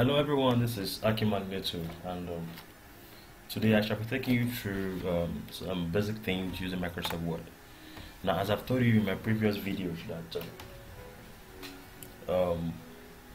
Hello everyone, this is Akin Magneto and um, today I shall be taking you through um, some basic things using Microsoft Word. Now as I've told you in my previous videos that uh, um,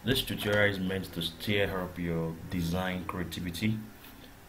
this tutorial is meant to stir up your design creativity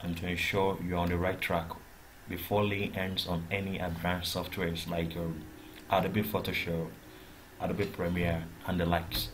and to ensure you're on the right track before laying hands on any advanced softwares like um, Adobe Photoshop, Adobe Premiere and the likes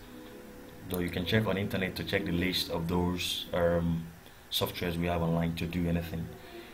though you can check on internet to check the list of those um, softwares we have online to do anything.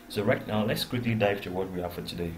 So right now let's quickly dive to what we have for today.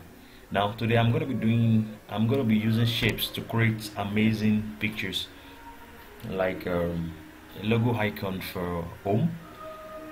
Now today I'm going to be doing I'm going to be using shapes to create amazing pictures like um, a logo icon for home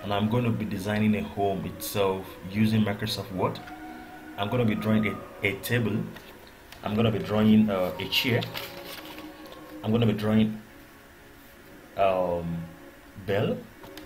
and I'm going to be designing a home itself using Microsoft Word. I'm going to be drawing a, a table. I'm going to be drawing uh, a chair. I'm going to be drawing um, bell.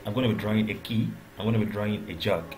I'm going to be drawing a key. I'm going to be drawing a jug,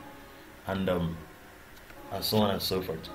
and um, and so on and so forth.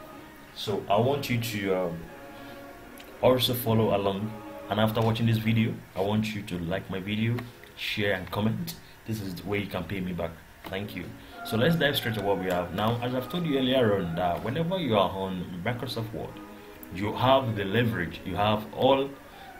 So I want you to um, also follow along. And after watching this video, I want you to like my video, share and comment. This is the way you can pay me back. Thank you. So let's dive straight to what we have. Now, as I've told you earlier on, that whenever you are on Microsoft Word, you have the leverage, you have all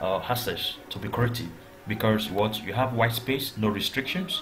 uh, access to be creative because what you have white space no restrictions.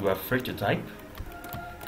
You are free to type.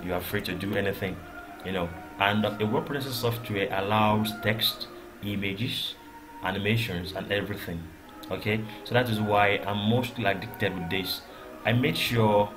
You are free to do anything you know. And a word processing software allows text images animations and everything okay? So that is why i'm mostly addicted with this. I made sure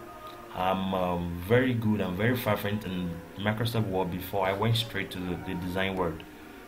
i'm um, very good and very fervent in microsoft word before i went straight to the, the design word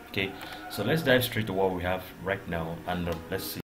okay? So let's dive straight to what we have right now and uh, let's see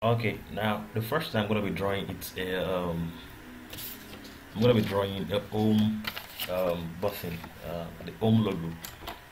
okay now the first thing i'm going to be drawing it's a um, i'm going to be drawing a home um, button uh, the home logo.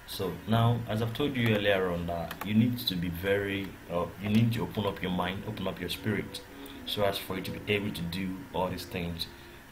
So now as i've told you earlier on that you need to be very uh, you need to open up your mind open up your spirit so as for you to be able to do all these things.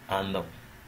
And uh,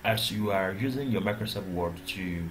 as you are using your microsoft word to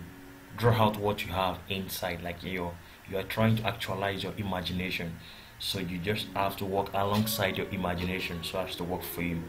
draw out what you have inside like you you are trying to actualize your imagination so you just have to work alongside your imagination so as to work for you.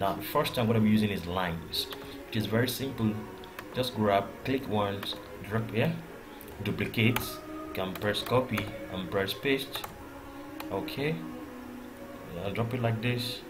Now the first I'm going to be using is lines. Which is very simple. Just grab click once drop here duplicate can press copy and press paste. Okay. I'll drop it like this.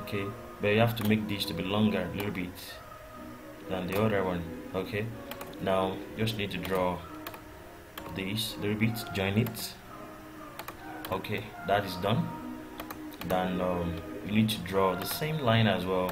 Okay. But you have to make this to be longer a little bit than the other one. Okay. Now just need to draw this little bit join it okay that is done. Then um, you need to draw the same line as well.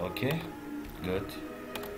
Okay good.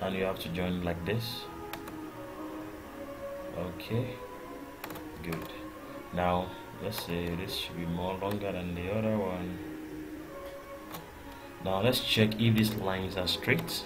And you have to join like this. Okay good. Now let's say this should be more longer than the other one. Now let's check if these lines are straight.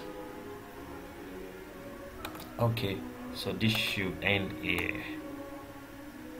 Okay so this should end here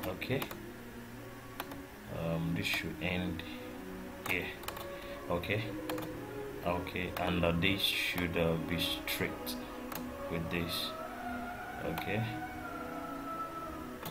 okay. Um, this should end here. Okay. Okay and uh, this should uh, be straight with this. Okay.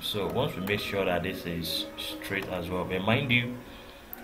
So once we make sure that this is straight as well but mind you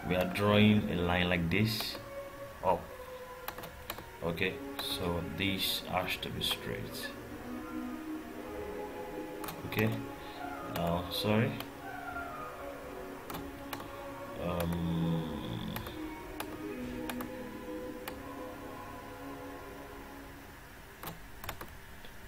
we are drawing a line like this up. Okay so this has to be straight. Okay now sorry. Um,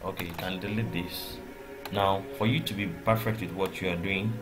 okay you can delete this. Now for you to be perfect with what you are doing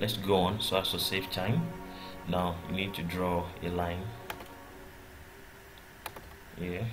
let's go on so as to save time. Now you need to draw a line. Here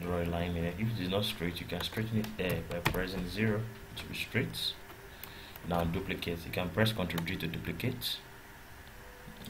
draw a line here. If it is not straight you can straighten it there by pressing zero to be straight now duplicate you can press ctrl G to duplicate.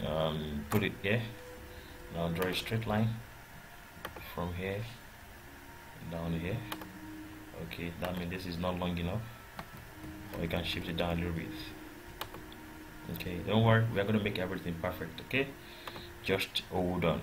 Um, put it here. Now draw a straight line from here down here. Okay that means this is not long enough. Or you can shift it down a little bit. Okay don't worry we are going to make everything perfect okay? Just hold on.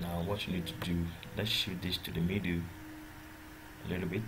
Now what you need to do let's shift this to the middle a little bit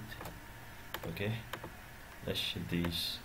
okay let's shift this.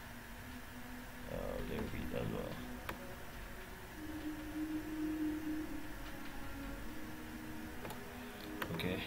a little bit oh, as well okay.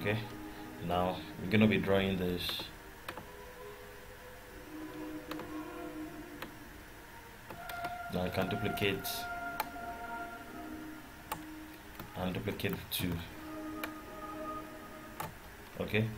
Okay. Now we're gonna be drawing this. Now I can duplicate. And duplicate two okay.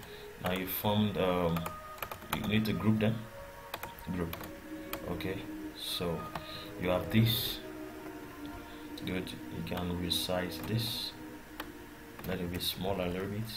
Now you formed um, you need to group them. Group. Okay. So you have this. Good. You can resize this. Let it be smaller a little bit.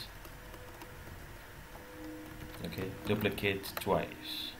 Okay. Duplicate twice.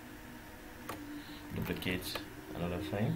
Duplicate another thing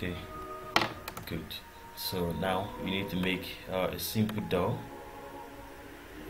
okay. Good so now you need to make uh, a simple dough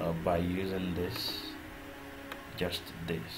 uh, by using this just this.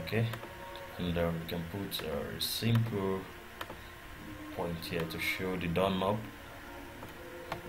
Okay? And uh, we can put a simple point here to show the dough knob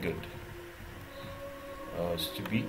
good. Uh, it's too big.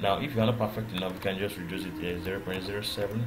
Now if you're not perfect enough you can just reduce it to 0 0.07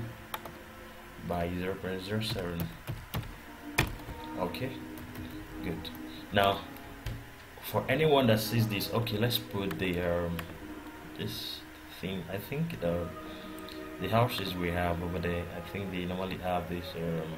by 0 0.07 okay good. Now for anyone that sees this okay let's put the um, this thing I think the the houses we have over there I think they normally have this um,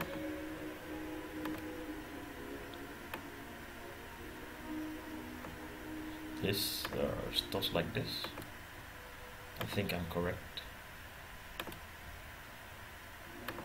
this uh, stuff like this. I think I'm correct.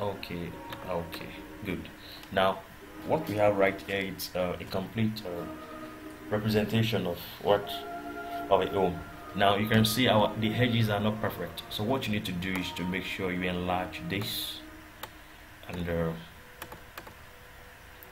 Okay okay good. Now what we have right here is uh, a complete uh, representation of what of a home. Now you can see our the edges are not perfect. So what you need to do is to make sure you enlarge this and uh,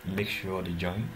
make sure the join.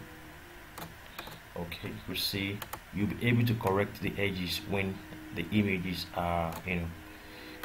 Okay you see you'll be able to correct the edges when the images are you know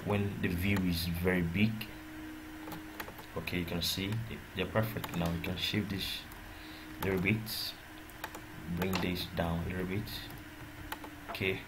when the view is very big okay you can see they're perfect. Now you can shift this a little bit bring this down a little bit. Okay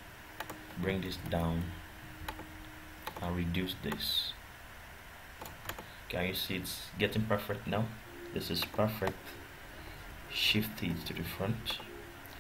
bring this down and reduce this. Can you see it's getting perfect now? This is perfect. Shift it to the front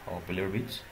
up a little bit.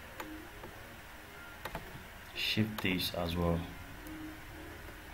Shift this as well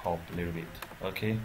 up a little bit. Okay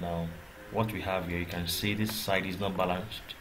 now what we have here you can see this side is not balanced.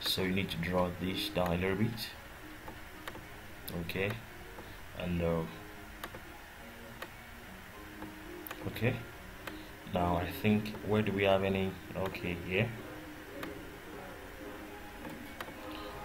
So you need to draw this down a little bit. Okay. And uh, okay. Now I think where do we have any? Okay here.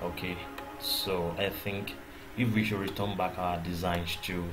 Okay. So I think if we should return back our designs to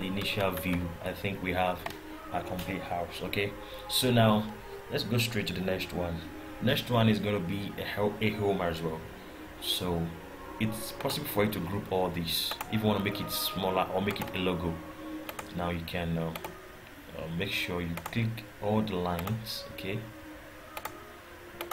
the initial view I think we have a complete house okay? So now let's go straight to the next one. Next one is going to be a, a home as well. So it's possible for you to group all these. If you want to make it smaller or make it a logo. Now you can uh, uh, make sure you click all the lines okay?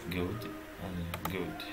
Good and good.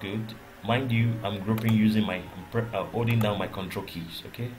Good. Mind you I'm grouping using my I'm uh, holding down my control keys okay?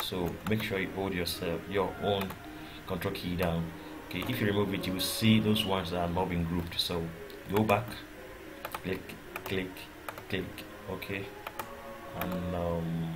So make sure you hold yourself your own control key down okay if you remove it you will see those ones that are not being grouped. So go back click click click okay. And um,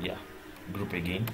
yeah group again.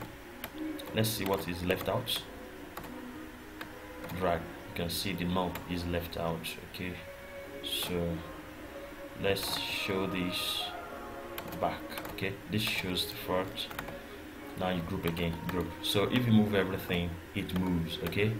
Let's see what is left out. Drag you can see the mouth is left out okay. So let's show this back okay. This shows the front now you group again group. So if you move everything it moves okay?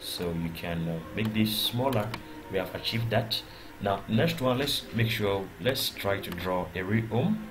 So you can uh, make this smaller. We have achieved that. Now next one let's make sure let's try to draw a real home.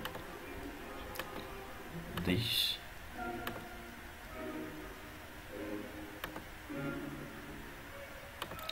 This.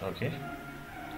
Okay.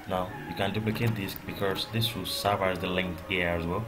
Now you can duplicate this because this will serve as the length here as well.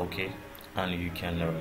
Okay. And you can uh,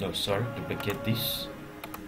no sorry duplicate this.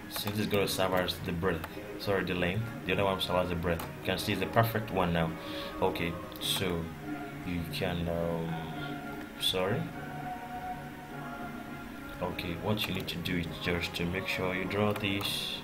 Since it's to serve as the breadth. Sorry the length. The other one serves as the breadth. You can see the perfect one now. Okay so you can um, sorry. Okay what you need to do is just to make sure you draw this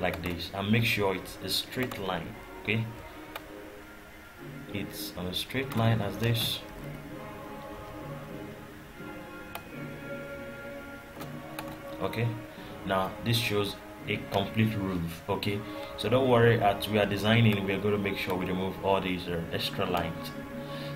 like this and make sure it's a straight line okay? It's on a straight line as this okay? Now this shows a complete roof okay? So don't worry as we are designing we're going to make sure we remove all these uh, extra lines.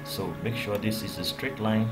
So make sure this is a straight line.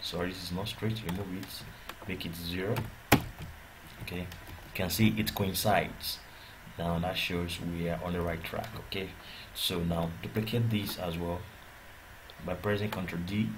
Sorry this is not straight remove it. Make it zero. Okay? You can see it coincides. Now that shows we are on the right track okay? So now duplicate this as well. By pressing ctrl d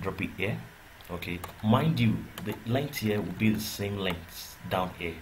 drop it here okay mind you the length here will be the same length down here.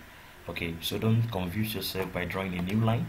Okay so don't confuse yourself by drawing a new line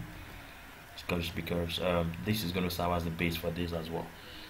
because because um, this is going to serve as the base for this as well.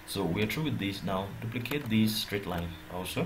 So we're through with this. Now duplicate this straight line also.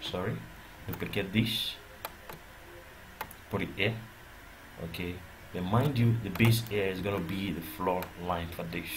Sorry duplicate this. Put it here. Okay then mind you the base here is going to be the floor line for this.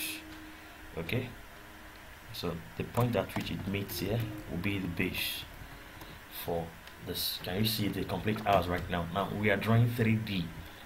Okay so the point at which it meets here will be the base for this. Can you see the complete hours right now? Now we are drawing 3d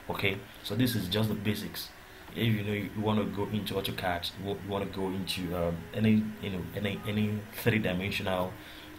okay? So this is just the basics. If you know you want to go into AutoCAD you want to go into um, any you know any any three-dimensional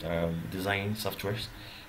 um, design softwares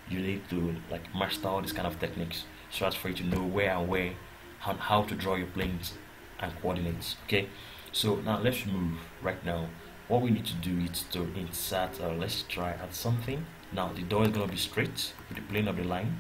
you need to like master all these kind of techniques so as for you to know where and where how, how to draw your planes and coordinates okay? So now let's move right now what we need to do is to insert uh, let's try at something. Now the door is going to be straight with the plane of the line.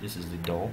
This is the door.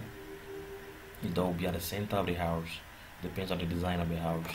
The door will be at the center of the house. Depends on the design of the house.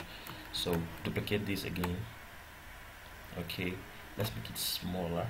So duplicate this again. Okay let's make it smaller.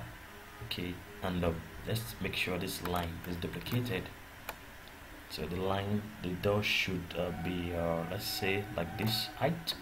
Okay and uh, let's make sure this line is duplicated. So the line the door should uh, be uh, let's say like this height.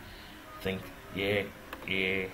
Think yeah yeah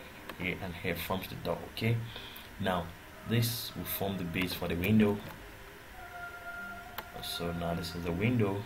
here and here forms the door okay? Now this will form the base for the window. So now this is the window.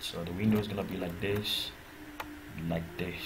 So the window is gonna be like this like this.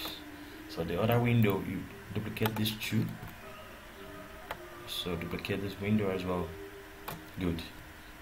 So the other window you duplicate this two so duplicate this window as well. Good.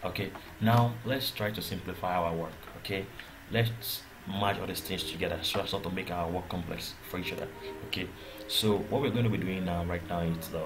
Okay now let's try to simplify our work okay? Let's merge all these things together so as not to make our work complex for each other okay? So what we're going to be doing now right now is the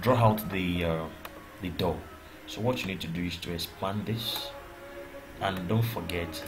draw out the uh, the door. So what you need to do is to expand this and don't forget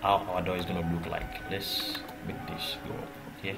how our door is going to look like. Let's make this go up okay?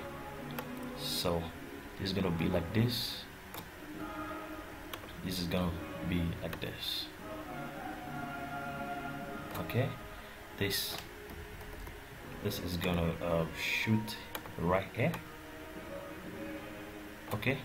So this is going to be like this. This is going to be like this okay? This this is gonna uh, shoot right here. Okay.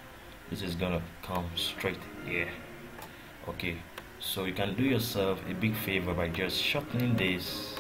This is gonna come straight here. Okay. So you can do yourself a big favor by just shortening this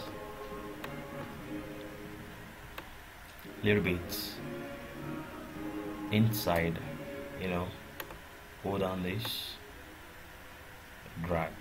little bit inside you know. Hold on this drag.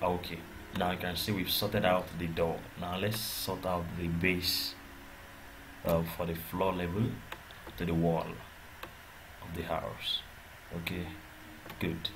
Okay now you can see we've sorted out the door. Now let's sort out the base uh, for the floor level to the wall of the house. Okay good.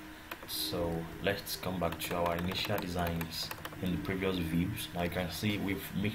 So let's come back to our initial designs in the previous views. Now you can see we've made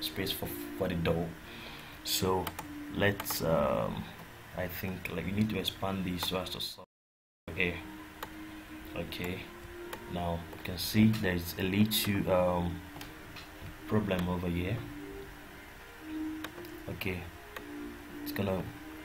space for for the door. So let's um i think like we need to expand this so as to here. Okay now you can see there's a little um problem over here. Okay. It's gonna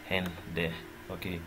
end there. Okay.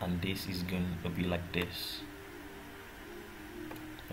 And this is going to be like this.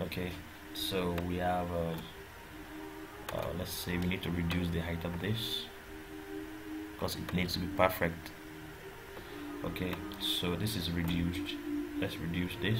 Okay. So we have uh, uh, let's say we need to reduce the height of this. Because it needs to be perfect. Okay. So this is reduced. Let's reduce this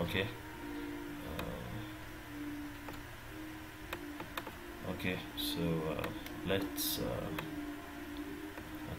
okay. Uh, okay so uh, let's uh,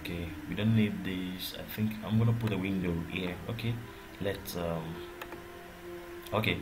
okay we don't need this. I think I'm gonna put a window here. Okay let's um okay.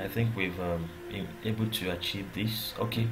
I think we've um, been able to achieve this. Okay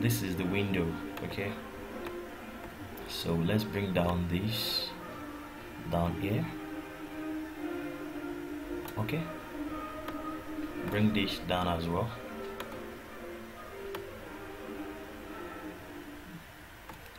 this is the window. Okay so let's bring down this down here. Okay bring this down as well.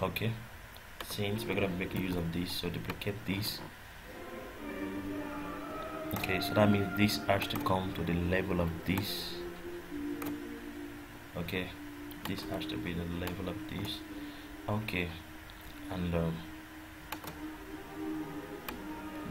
Okay. Since we're gonna make use of this so duplicate this. Okay so that means this has to come to the level of this. Okay this has to be the level of this. Okay and um,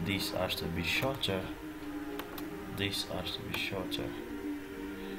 this has to be shorter. This has to be shorter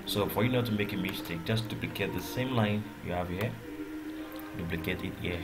so for you not to make a mistake just duplicate the same line you have here. Duplicate it here.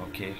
Okay.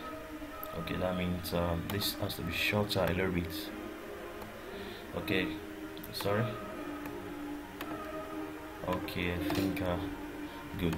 Okay that means um, this has to be shorter a little bit. Okay. Sorry. Okay I think uh, good.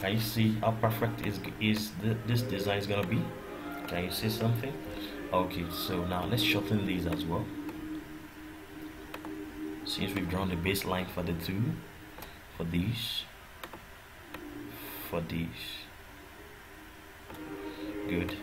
Can you see how perfect is is th this design is gonna be? Can you see something? Okay so now let's shorten these as well since we've drawn the baseline for the two for these for these. Good.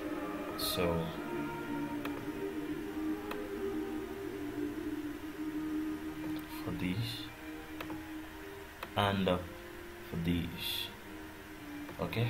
So for these and uh, for these. Okay?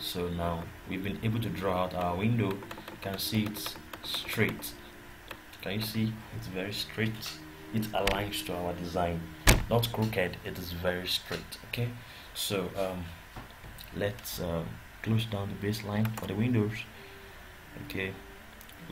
So now we've been able to draw out our window. You can see it's straight. Can you see? It's very straight it aligns to our design. Not crooked it is very straight okay? So um, let's uh, close down the baseline for the windows okay?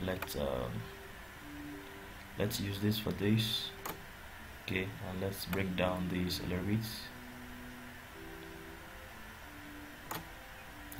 Let's um, let's use this for this okay? And let's break down these a little bit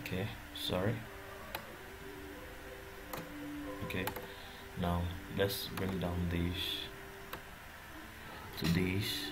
okay sorry. Okay now let's bring down these to this.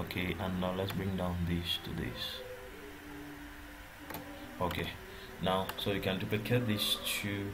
Okay and now let's bring down this to this. Okay now so you can duplicate these two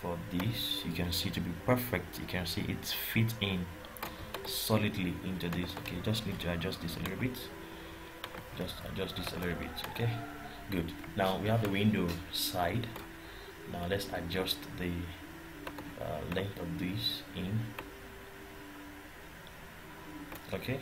for this. You can see to be perfect. You can see it fit in solidly into this. Okay just need to adjust this a little bit. Just adjust this a little bit okay? Good. Now we have the window side. Now let's adjust the uh, length of this in okay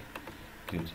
good.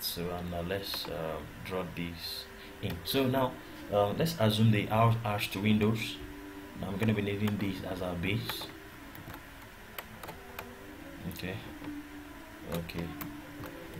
So and now let's uh, draw this in. So now uh, let's assume the are arched windows. Now I'm gonna be needing this as our base. Okay. Okay.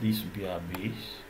This will be our base.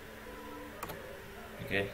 Okay.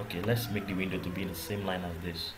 Okay let's make the window to be in the same line as this.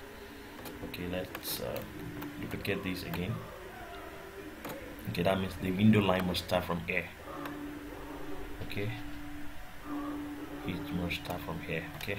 Okay let's uh, duplicate this again. Okay that means the window line must start from here okay? It must start from here okay?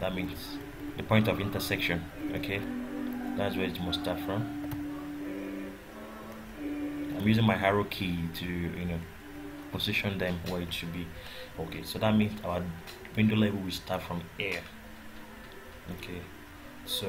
That means the point of intersection okay? That's where it must start from. I'm using my arrow key to you know position them where it should be. Okay so that means our window level will start from here okay? So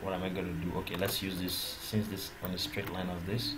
what am I going to do? Okay let's use this since this on a straight line of this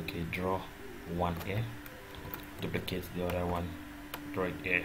okay draw one here duplicate the other one. Draw it here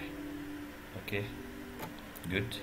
okay. Good.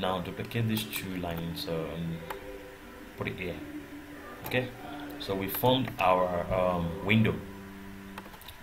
Now duplicate these two lines and put it here. Okay. So we formed our um, window.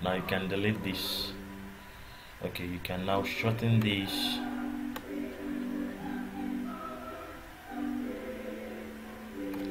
Now you can delete this. Okay you can now shorten this.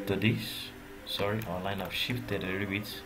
To this. Sorry our line have shifted a little bit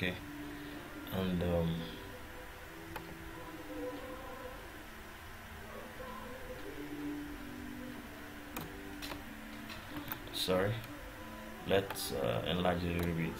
okay. And um, sorry. Let's uh, enlarge it a little bit.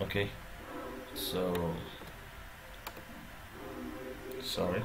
Okay. So sorry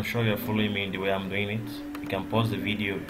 I'm sure you're following me in the way I'm doing it. You can pause the video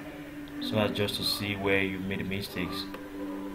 so as just to see where you made mistakes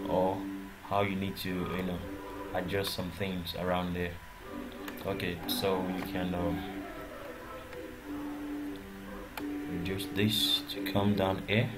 or how you need to you know adjust some things around there. Okay so you can um, reduce this to come down here.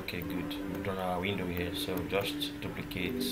Okay good. We don't have our window here so just duplicate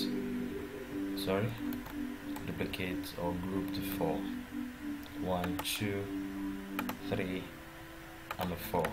sorry duplicate or group the four. One two three and four.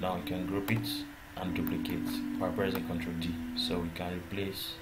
Now you can group it and duplicate. By pressing ctrl d. So we can replace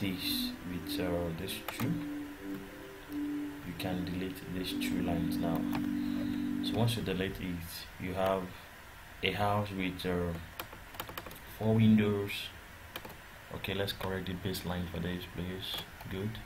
this with uh, this two. You can delete these two lines now. So once you delete it you have a house with uh, four windows. Okay let's correct the baseline for this please. Good.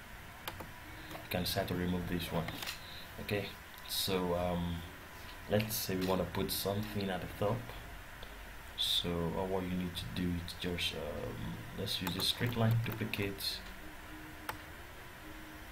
You can start to remove this one. Okay. So um, let's say we want to put something at the top. So uh, what you need to do is just um, let's use a straight line duplicate.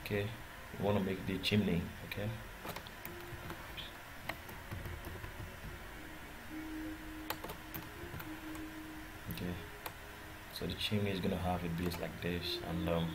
Okay? We want to make the chimney okay? Okay. So the chimney is gonna have a base like this and um,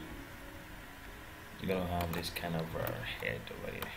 you're gonna have this kind of uh, head over here.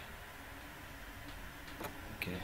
Okay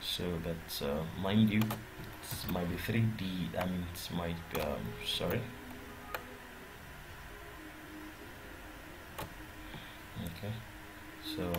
so that's uh, mind you it might be 3d I mean it might um, sorry. Okay so.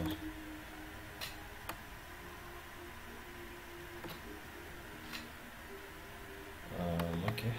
Um, okay.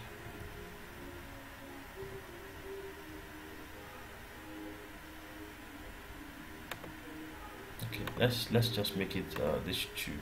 Okay let's let's just make it uh, this two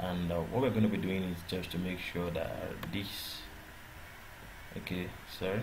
and uh, what we're going to be doing is just to make sure that this okay sorry.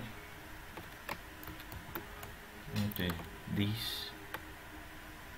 Okay this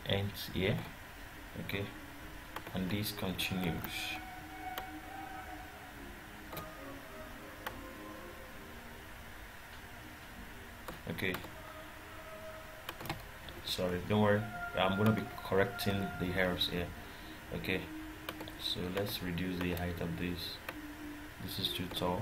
ends here okay and this continues. Okay. Sorry don't worry. I'm gonna be correcting the errors here okay so let's reduce the height of this. This is too tall.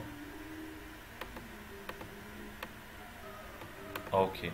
Okay.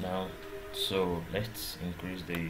Now so let's increase the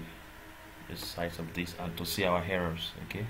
the size of this and to see our errors okay?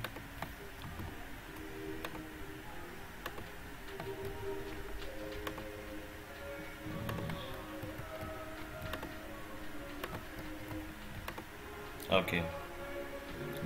Okay.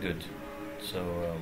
Good. So um,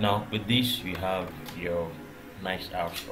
now with this you have your nice house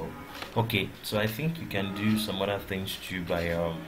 okay so I think you can do some other things too by um,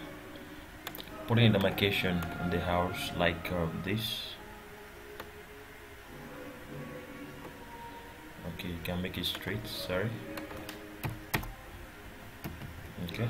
putting in the demarcation in the house like um, this. Okay you can make it straight sorry. Okay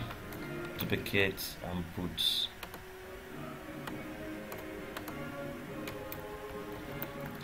duplicate and put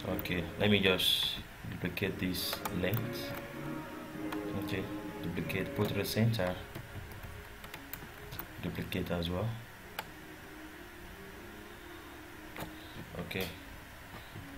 okay let me just duplicate this length okay duplicate put the center duplicate as well. Okay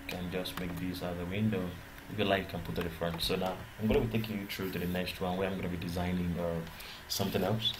can just make these a window. If you like you can put to the front so now I'm going to be taking you through to the next one where I'm going to be designing uh, something else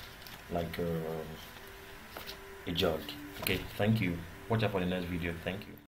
like uh, a jug. Okay thank you. Watch out for the next video. Thank you